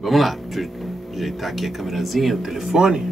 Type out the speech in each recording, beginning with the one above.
Vamos lá, deixa eu ajeitar aqui a câmerazinha, o telefone.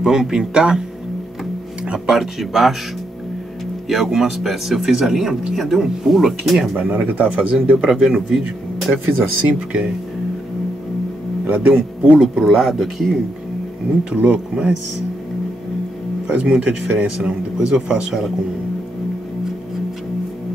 Vamos pintar a parte de baixo e algumas peças. Eu fiz a linha, deu um pulo aqui, rapaz, na hora que eu tava fazendo, deu pra ver no vídeo. Até fiz assim, porque ela deu um pulo pro lado aqui, muito louco, mas faz muita diferença não. Depois eu faço ela com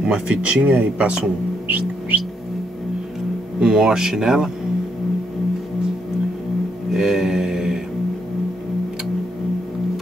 uma fitinha e passo um um wash nela. É...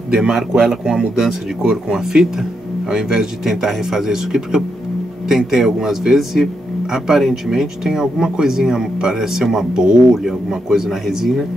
Demarco ela com a mudança de cor com a fita, ao invés de tentar refazer isso aqui, porque eu tentei algumas vezes e aparentemente tem alguma coisinha, parece ser uma bolha, alguma coisa na resina.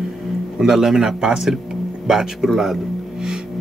Quando a lâmina passa, ele bate para o lado.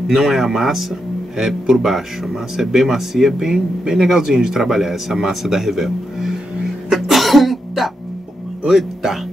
Não é a massa, é por baixo. A massa é bem macia, bem, bem legalzinho de trabalhar, essa massa da Revel. tá. Eita.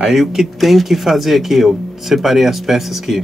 Aí o que tem que fazer aqui? Eu separei as peças que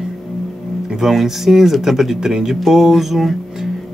vão em cinza, tampa de trem de pouso.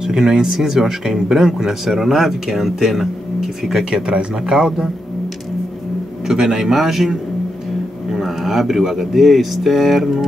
Isso aqui não é em cinza, eu acho que é em branco nessa aeronave, que é a antena que fica aqui atrás na cauda. Deixa eu ver na imagem. Vamos lá, abre o HD externo.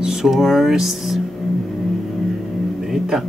Source. Hum, eita.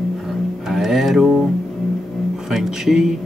Aero. Fanti.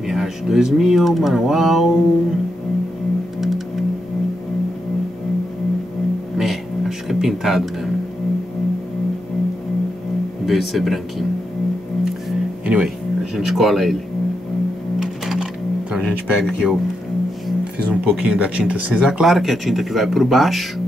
Mirage 2000, manual. Pintado mesmo. Em vez de ser branquinho. Anyway, a gente cola ele. Então a gente pega aqui, eu fiz um pouquinho da tinta cinza clara, que é a tinta que vai por baixo.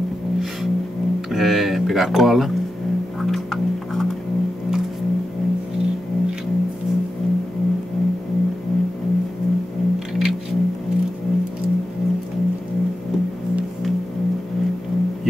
É, pegar a cola.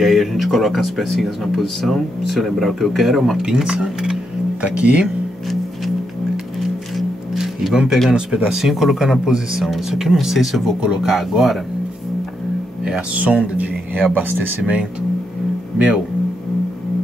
E aí a gente coloca as pecinhas na posição. Se eu lembrar o que eu quero, é uma pinça. Tá aqui. E vamos pegando os pedacinhos e colocando na posição. Isso aqui eu não sei se eu vou colocar agora. É a sonda de reabastecimento. Meu,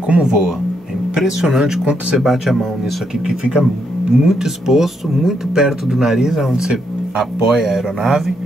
como voa. É impressionante quanto você bate a mão nisso aqui, porque fica muito exposto, muito perto do nariz, onde você apoia a aeronave.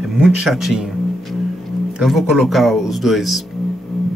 É muito chatinho. Então vou colocar os dois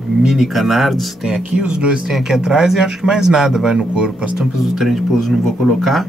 mini canardos que tem aqui, os dois tem aqui atrás e acho que mais nada vai no corpo. As tampas do trem de pouso não vou colocar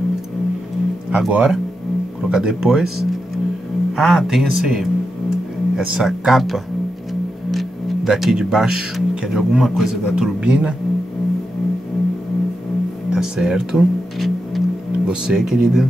agora, vou colocar depois. Ah, tem esse essa capa daqui de baixo, que é de alguma coisa da turbina. Tá certo? Você, querida.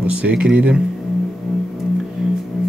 Você, querida.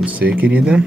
Você, querida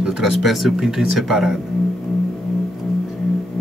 As outras peças eu pinto em separado.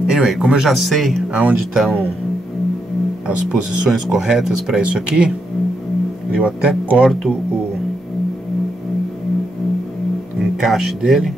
Anyway, como eu já sei aonde estão as posições corretas para isso aqui, eu até corto o encaixe dele.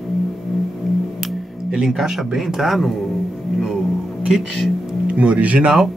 Ele encaixa bem, tá? No, no kit, no original.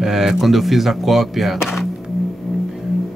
É, quando eu fiz a cópia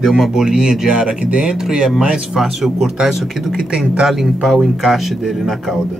deu uma bolinha de ar aqui dentro e é mais fácil eu cortar isso aqui do que tentar limpar o encaixe dele na cauda.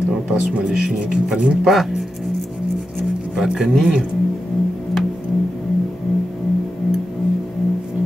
Então eu passo uma lixinha aqui para limpar. Bacaninho.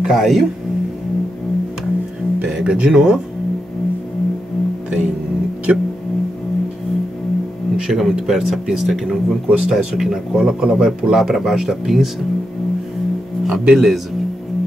Caiu. Pega de novo. Tem chega muito perto dessa pinça aqui, não vou encostar isso aqui na cola, a cola vai pular para baixo da pinça. Ah, beleza.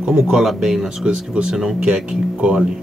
Como cola bem nas coisas que você não quer que cole?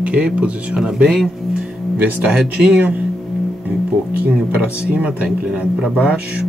Ok, posiciona bem, vê se está retinho, um pouquinho para cima, está inclinado para baixo.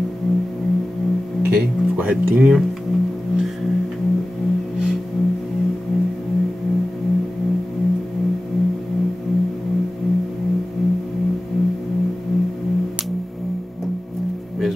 Ok, ficou retinho.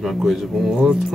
Mesma coisa com o outro.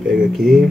Pega aqui.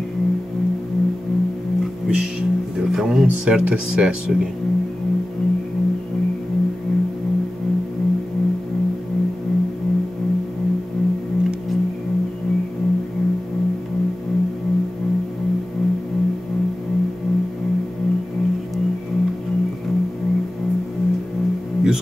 Vixe, deu até um certo excesso aqui.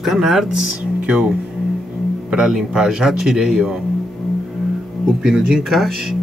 Canards, que eu para limpar já tirei ó, o pino de encaixe.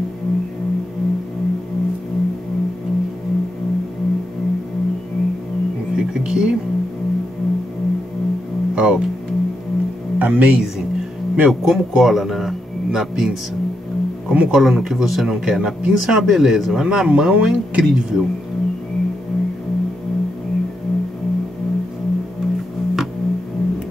Fica aqui. Ó, amazing. Meu, como cola na, na pinça. Como cola no que você não quer. Na pinça é uma beleza, mas na mão é incrível.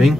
Bem.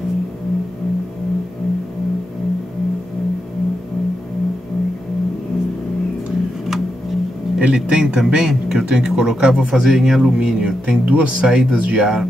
Ele tem também, que eu tenho que colocar, vou fazer em alumínio. Tem duas saídas de ar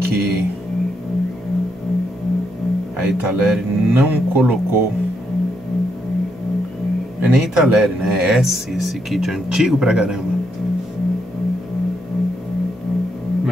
que a Italeri não colocou. É nem Italeri, né? É S esse kit, antigo pra caramba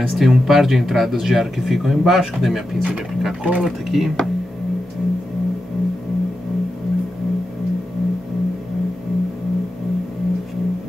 mas tem um par de entradas de ar que ficam embaixo, cadê minha pinça de aplicar cola? Tá aqui.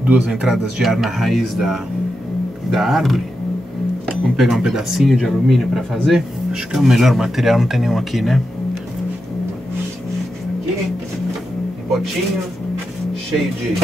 Duas entradas de ar na raiz da, da árvore. Vamos pegar um pedacinho de alumínio para fazer. Acho que é o melhor material, não tem nenhum aqui, né? Aqui, um potinho cheio de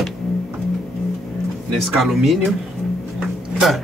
nesse alumínio. Tá.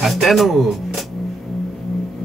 Até no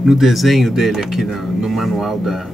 no desenho dele aqui no, no manual da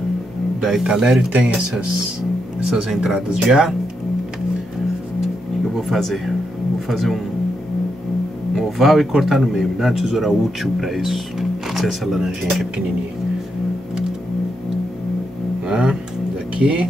da Italeri tem essas essas entradas de ar. O que eu vou fazer? Vou fazer um, um oval e cortar no meio. Me dá uma tesoura útil para isso. Essa laranjinha que é pequenininha. Tá? Daqui.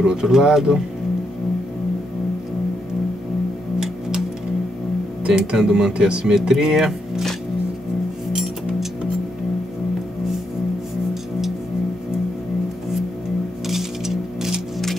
Para o outro lado. Tentando manter a simetria.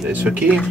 É isso aqui.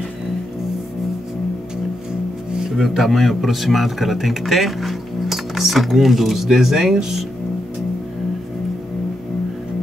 Deixa eu ver o tamanho aproximado que ela tem que ter. Segundo os desenhos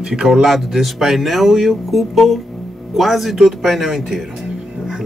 fica ao lado desse painel e ocupa quase todo o painel inteiro.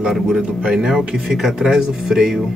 Largura do painel que fica atrás do freio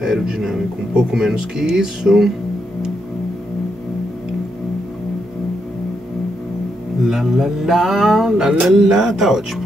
aerodinâmico, um pouco menos que isso. Lá, lá, lá, lá, lá, lá, tá ótimo.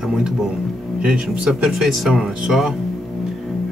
Tá muito bom. Gente, não precisa perfeição, não. É só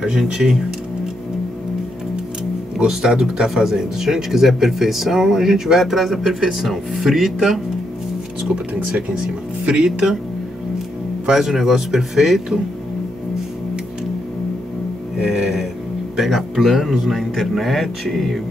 a gente gostar do que está fazendo. Se a gente quiser perfeição, a gente vai atrás da perfeição. Frita, desculpa, tem que ser aqui em cima. Frita, faz o negócio perfeito. É, pega planos na internet,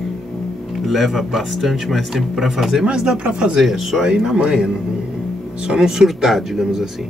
leva bastante mais tempo para fazer, mas dá para fazer, é só ir na manhã, não, só não surtar, digamos assim.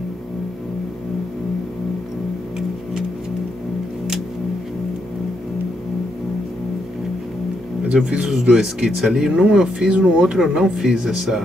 Mas eu fiz os dois kits ali. Num eu fiz, no outro eu não fiz essa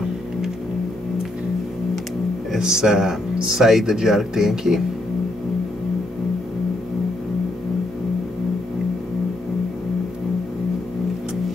essa saída de ar que tem aqui.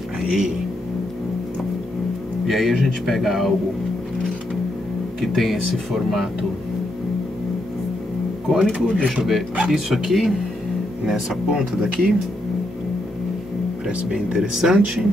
Aí. E aí a gente pega algo que tem esse formato cônico, deixa eu ver, isso aqui, nessa ponta daqui. Parece bem interessante.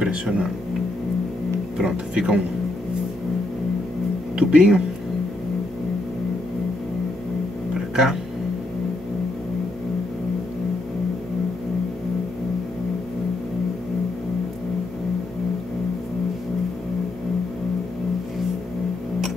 Pressionando. Pronto, fica um tubinho para cá.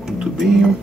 Um tubinho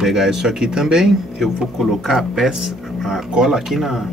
pegar isso aqui também. Eu vou colocar a peça, a cola aqui na,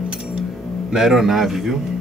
na aeronave, viu?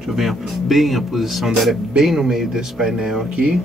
Deixa eu ver bem a posição dela, é bem no meio desse painel aqui.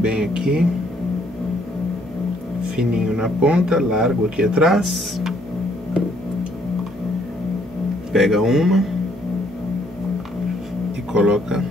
Bem aqui. Fininho na ponta, largo aqui atrás. Pega uma. coloca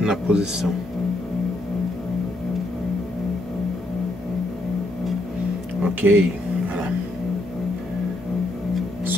na posição. Ok,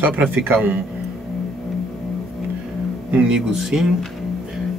só para ficar um um nigozinho.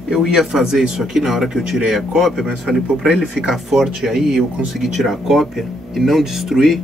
Eu ia fazer isso aqui na hora que eu tirei a cópia, mas falei, pô, para ele ficar forte aí, eu conseguir tirar a cópia e não destruir,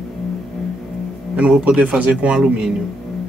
eu não vou poder fazer com alumínio.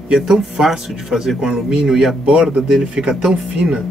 E é tão fácil de fazer com alumínio e a borda dele fica tão fina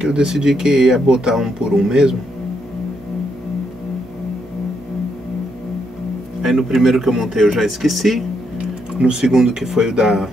que eu decidi que ia botar um por um mesmo. Aí no primeiro que eu montei eu já esqueci. No segundo que foi o da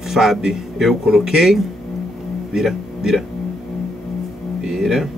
Fab eu coloquei. Vira, vira. Vira.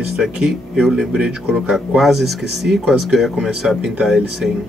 Esse daqui eu lembrei de colocar, quase esqueci, quase que eu ia começar a pintar ele sem,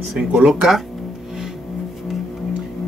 sem colocar.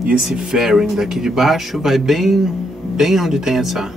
E esse fairing daqui de baixo vai bem, bem onde tem essa,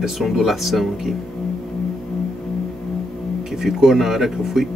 essa ondulação aqui. Ficou na hora que eu fui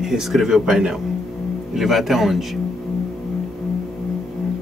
reescrever o painel. Ele vai até onde?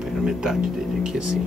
Pega metade dele aqui assim.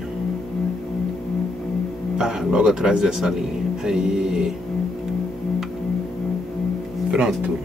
Ah, logo atrás dessa linha. Aí. Pronto.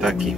Tá aqui.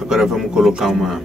Agora vamos colocar uma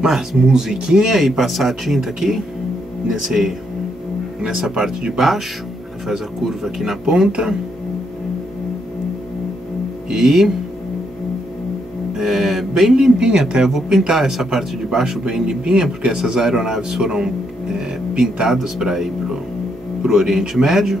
umas musiquinha e passar a tinta aqui nesse nessa parte de baixo, faz a curva aqui na ponta e é, bem limpinha até. Eu vou pintar essa parte de baixo bem limpinha porque essas aeronaves foram é, pintadas para ir pro, pro Oriente Médio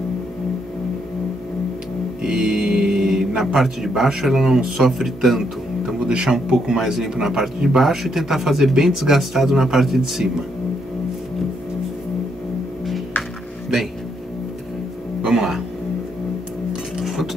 e na parte de baixo ela não sofre tanto. Então vou deixar um pouco mais limpo na parte de baixo e tentar fazer bem desgastado na parte de cima.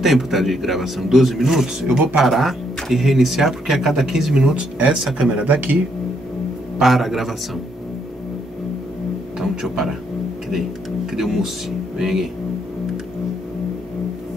Tempo tá de gravação? 12 minutos? Eu vou parar e reiniciar porque a cada 15 minutos essa câmera daqui para a gravação. Então deixa eu parar. Cadê? Cadê o mousse? Vem aqui.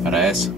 Para essa.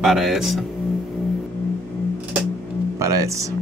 Para essa. Para essa.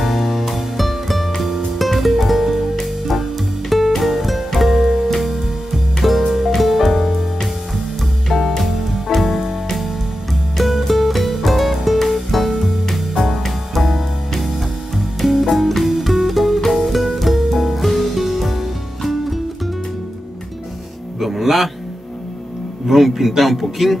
Pouquinho.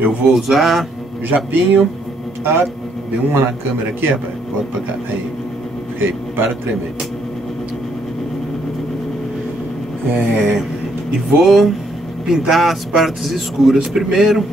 Eu vou usar japinho. Ah, deu uma na câmera aqui, rapaz. Pode pra cá. Aí. Ei, para tremer. É, e vou pintar as partes escuras primeiro,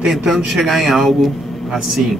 tentando chegar em algo assim.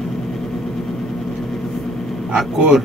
A cor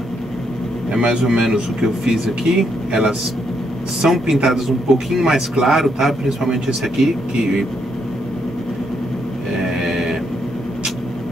é mais ou menos o que eu fiz aqui. Elas são pintadas um pouquinho mais claro, tá? Principalmente esse aqui, que é,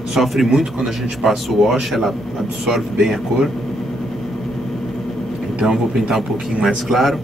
sofre muito quando a gente passa o wash, ela absorve bem a cor. Então vou pintar um pouquinho mais claro.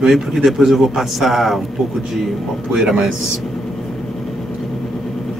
Também porque depois eu vou passar um pouco de uma poeira mais...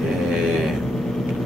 É,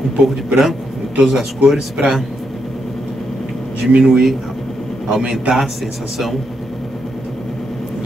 um pouco de branco em todas as cores para diminuir, aumentar a sensação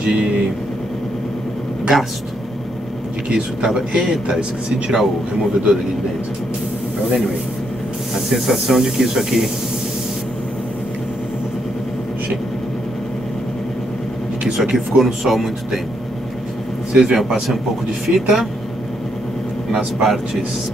de gasto de que isso estava. Eita, esqueci de tirar o removedor daqui de dentro. But anyway, a sensação de que isso aqui. De que isso aqui ficou no sol muito tempo. Vocês veem, eu passei um pouco de fita nas partes.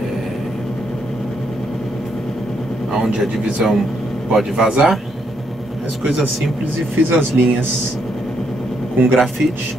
É, onde a divisão pode vazar as coisas simples e fiz as linhas com grafite,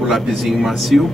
o lapisinho macio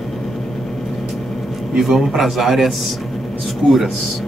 e vamos para as áreas escuras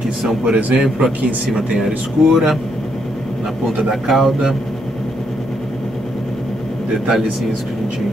que são por exemplo aqui em cima tem área escura na ponta da cauda detalhezinhos que a gente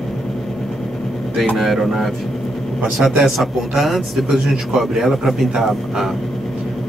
tem na aeronave. Passar até essa ponta antes depois a gente cobre ela para pintar a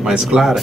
mais clara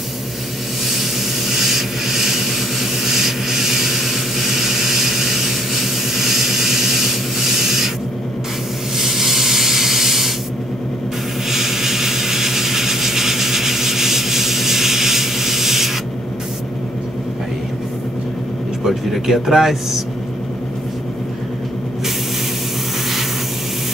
pode vir aqui atrás.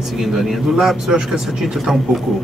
Seguindo a linha do lápis, eu acho que essa tinta está um pouco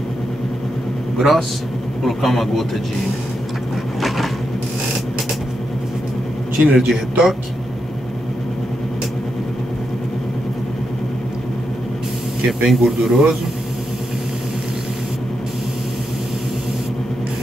grossa. Vou colocar uma gota de thinner de retoque. Que é bem gorduroso.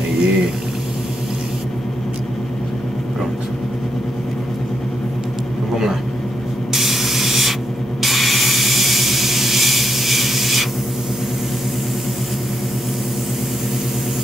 Aí. Pronto. Então vamos lá.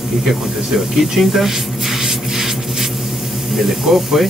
que, que aconteceu aqui, tinta? Melecou, foi?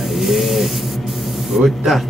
Aê! Oita!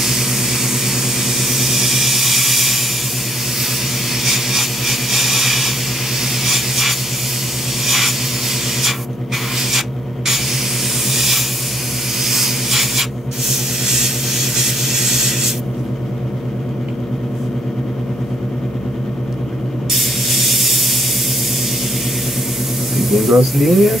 seguindo as linhas.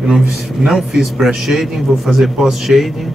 Eu não, não fiz pré-shading, vou fazer pós-shading.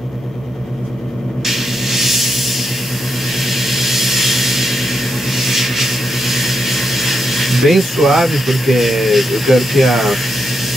Bem suave, porque eu quero que a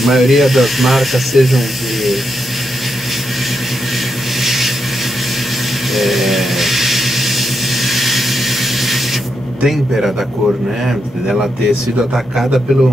maioria das marcas sejam de é, têmpera da cor, né? Dela ter sido atacada pelo,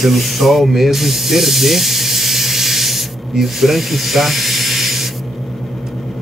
pelo sol mesmo e perder e esbranquiçar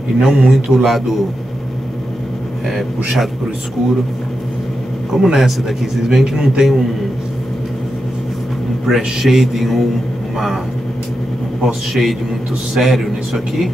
e não muito o lado é, puxado para o escuro. Como nessa daqui, vocês veem que não tem um, um pre-shading ou uma um post-shade muito sério nisso aqui.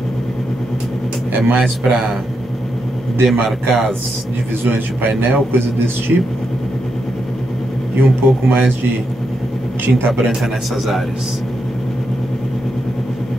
É mais para demarcar as divisões de painel, coisa desse tipo. E um pouco mais de tinta branca nessas áreas.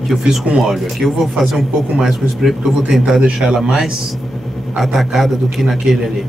Que eu fiz com óleo. Aqui eu vou fazer um pouco mais com spray porque eu vou tentar deixar ela mais atacada do que naquele ali.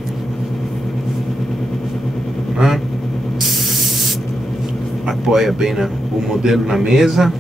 Apoia bem na, o modelo na mesa,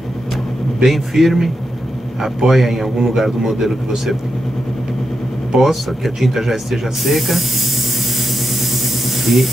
bem firme. Apoia em algum lugar do modelo que você possa, que a tinta já esteja seca e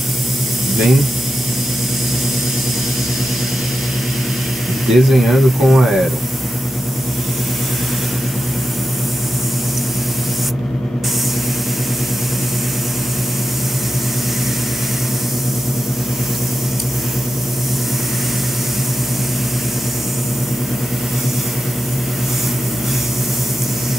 vem desenhando com o aero.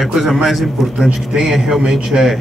que a coisa mais importante que tem é realmente é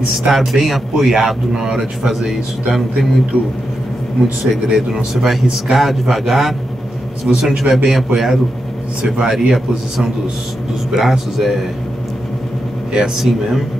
estar bem apoiado na hora de fazer isso, tá? Não tem muito, muito segredo, não. Você vai riscar devagar. Se você não estiver bem apoiado, você varia a posição dos, dos braços, é, é assim mesmo.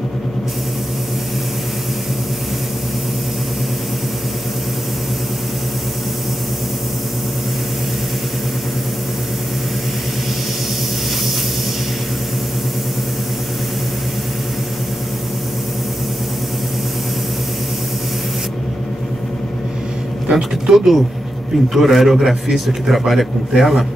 Tanto que todo pintor aerografista que trabalha com tela,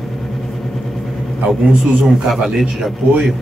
alguns usam um cavalete de apoio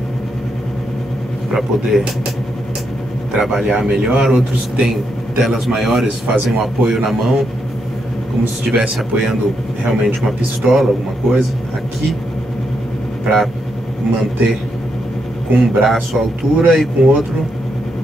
para poder trabalhar melhor, outros têm telas maiores, fazem um apoio na mão, como se estivesse apoiando realmente uma pistola, alguma coisa, aqui, para manter com um braço a altura e com o outro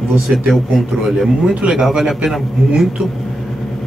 você ter o controle. É muito legal, vale a pena muito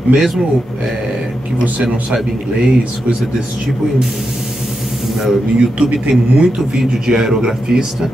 mesmo é, que você não saiba inglês, coisa desse tipo, no YouTube tem muito vídeo de aerografista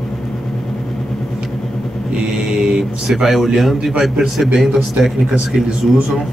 e você vai olhando e vai percebendo as técnicas que eles usam,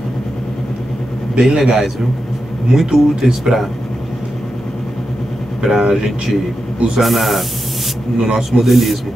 bem legais, viu? Muito úteis para para a gente usar na, no nosso modelismo.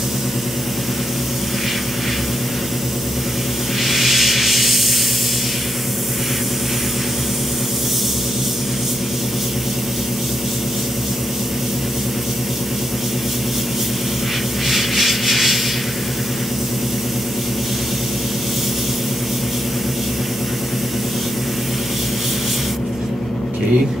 Okay.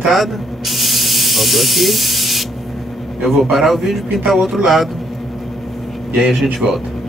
Pintada. Faltou aqui. Eu vou parar o vídeo e pintar o outro lado. E aí a gente volta.